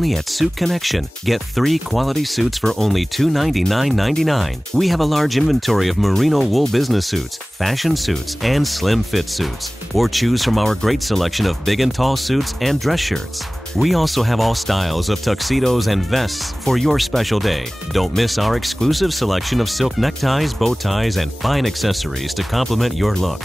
only at Suit Connection. Get three quality suits for only $299.99. We have a large inventory of merino wool business suits, fashion suits, and slim fit suits. Or choose from our great selection of big and tall suits and dress shirts. We also have all styles of tuxedos and vests for your special day. Don't miss our exclusive selection of silk neckties, bow ties, and fine accessories to complement your look.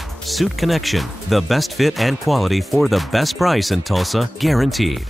Suit Connection, the best fit and quality for the best price in Tulsa, guaranteed.